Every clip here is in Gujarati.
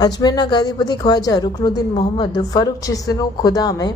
અજમેરના ગાદીપતિ ખ્વાજા રુકનુદ્દીન મોહમ્મદ ફરૂક ચિસ્તીનું ખુદામે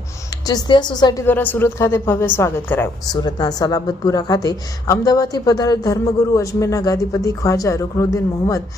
ચિસ્તિયા સોસાયટી દ્વારા સુરત ખાતે ભવ્ય સ્વાગત કરાયું સુરતના સલાબતપુરા ખાતે અમદાવાદથી પધારેલ ધર્મગુરુ અજમેરના ગાદીપતિ ખ્વાજા રુકનુદ્દીન મોહમ્મદ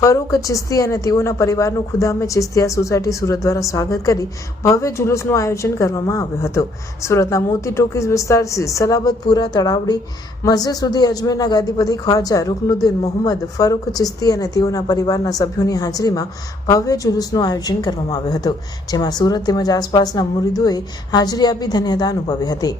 ફરૂક ચિસ્તી અને તેઓના પરિવારનું ખુદામે ચિસ્તિયા સોસાયટી સુરત દ્વારા સ્વાગત કરી ભવ્ય જુલુસનું આયોજન કરવામાં આવ્યું હતું. સુરતના મોતી ટોકીઝ વિસ્તારથી સલાબતપુરા તળાવડી મસ્જિદ સુધી અજમેરના ગાદીપતિ ખ્વાજા રૂકનુદ્દીન મોહમ્મદ ફારૂક ચિસ્તી અને તેઓના પરિવારના સભ્યોની હાજરીમાં ભવ્ય જુલુસનું આયોજન કરવામાં આવ્યું હતું, જેમાં સુરત તેમજ આસપાસના મુરીદોએ હાજરી આપી ધન્યતા અનુભવી હતી.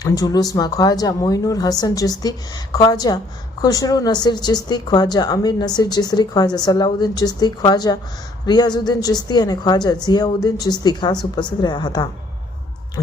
જુલુસમાં ખ્વાજા મોઇનુર હસન ચિસ્તી ખ્વાજા ખુશરુ નસીર ચિસ્તી ખ્વાજા અમીર નસીર ચિસ્તી ખ્વાજા સલાઉદ્દીન ચિસ્તી ખ્વાજા રિયાઝુદ્દીન ચિસ્તી અને ખ્વાજા ઝિયાઉદ્દીન ચિસ્તી ખાસ ઉપસ્થિત રહ્યા હતા.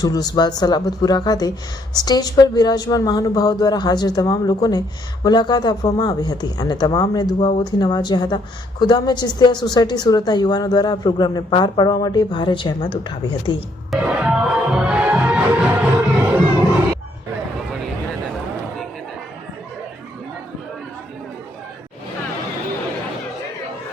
જુલુસ બાદ સલાબતપુરા ખાતે સ્ટેજ પર બિરાજમાન મહાનુભાવો દ્વારા હાજર તમામ લોકોને મુલાકાત આપવામાં આવી હતી અને તમામને દુઆઓથી નવાજ્યા હતા. ખુદામે ચિસ્તિયા સોસાયટી સુરતના યુવાનો દ્વારા આ પ્રોગ્રામને પાર પાડવા માટે ભારે જહેમત ઉઠાવી હતી.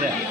Yeah.